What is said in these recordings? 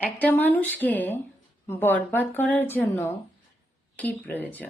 একটা মানুষকে বরবাদ করার জন্য কি প্রয়োজন?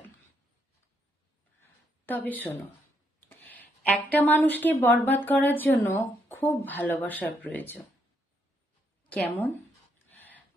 তবে শোনো, একটা মানুষকে বরবাদ করার জন্য খুব ভালোবাসার প্রয়োজন। কেমন?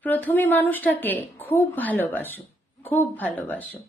প্রথমে মানুষটাকে খুব ভালোবাসো খুব ভালোবাসো।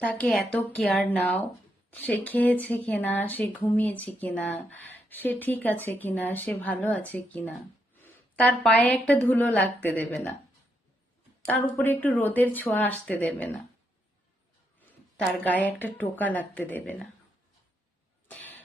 তাকে এত কেয়ার নাও, সে খেয়েছে কিনা, সে ঘুমিয়েছে কিনা, সে ঠিক আছে কিনা, সে ভালো আছে কিনা। তার পায়ে একটা ধুলো লাগতে দেবে না। তার উপরে একটু রোদের ছোঁয়া আসতে দেবে না। তার গায়ে একটা টোকা লাগতে দেবে না।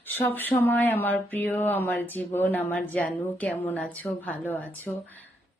সব সময় আমার প্রিয়, আমার জীবন, আমার জানু, কেমন আছো, ভালো আছো,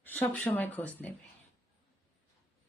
সব সময় খোঁজ নেবে।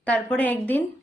তারপরে একদিন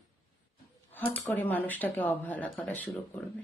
হট করে মানুষটাকে অবহেলা করা শুরু করবে।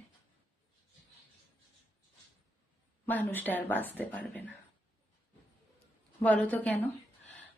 মানুষটা আর বাঁচতে পারবে না। বলো তো কেন?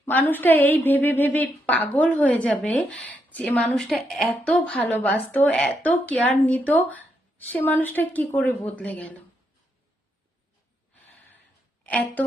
মানুষটা এই ভেবে ভেবে পাগল হয়ে যাবে যে মানুষটা এত ভালোবাসতো, এত কেয়ার নিত, সে মানুষটা কি করে বদলে গেল? এত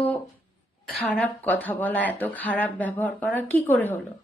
খারাপ কথা বলা, এত খারাপ ব্যবহার করা কি করে হলো?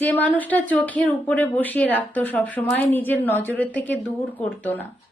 যে মানুষটা চোখের উপরে বসিয়ে রাখতো সবসময়, নিজের নজরের থেকে দূর করতো না।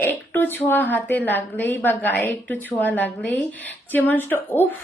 একটু ছোঁয়া হাতে লাগলেই বা গায়ে একটু ছোঁয়া লাগলেই যে মানুষটা, উফ,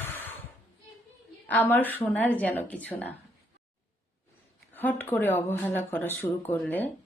আমার সোনার যেন কিছু না। হট করে অবহেলা করা শুরু করলে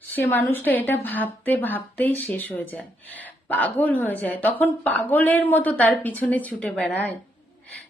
সে মানুষটা এটা ভাবতে ভাবতেই শেষ হয়ে যায়, পাগল হয়ে যায়। তখন পাগলের মতো তার পিছনে ছুটে বেড়ায়।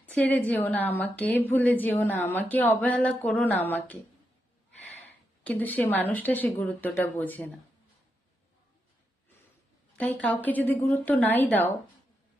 ছেড়ে যেও না আমাকে, ভুলে যেও না আমাকে, অবহেলা করো না আমাকে। কিন্তু সে মানুষটা সে গুরুত্বটা বোঝে না। তাই কাউকে যদি গুরুত্ব নাই দাও,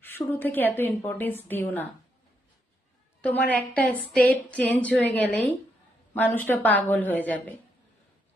শুরু থেকে এত ইম্পর্টেন্স দিও না। তোমার একটা স্টেপ চেঞ্জ হয়ে গেলেই মানুষটা পাগল হয়ে যাবে।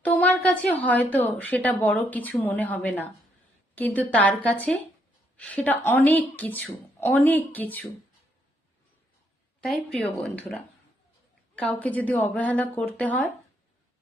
তোমার কাছে হয়তো সেটা বড় কিছু মনে হবে না, কিন্তু তার কাছে সেটা অনেক কিছু অনেক কিছু। তাই প্রিয় বন্ধুরা, কাউকে যদি অবহেলা করতে হয়,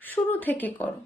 শুরু থেকে করো।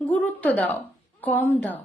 গুরুত্ব দাও, কম দাও।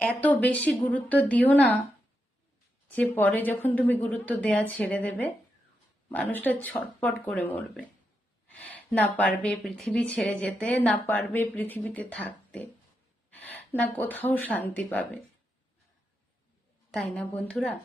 এত বেশি গুরুত্ব দিও না যে পরে যখন তুমি গুরুত্ব দেয়া ছেড়ে দেবে, মানুষটা ছটপট করে মরবে। না পারবে পৃথিবী ছেড়ে যেতে, না পারবে পৃথিবীতে থাকতে, না কোথাও শান্তি পাবে। তাই না বন্ধুরা?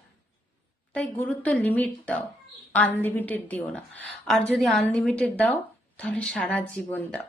তাই গুরুত্ব লিমিট দাও আনলিমিটেড দিও না। আর যদি আনলিমিটেড দাও, তাহলে সারা জীবন দাও।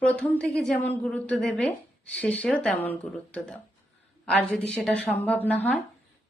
প্রথম থেকে যেমন গুরুত্ব দেবে, শেষেও তেমন গুরুত্ব দাও। আর যদি সেটা সম্ভব না হয়,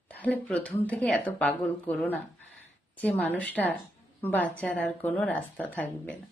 তাহলে প্রথম থেকে এত পাগল করো না যে মানুষটা বাঁচার আর কোনো রাস্তা থাকবে না।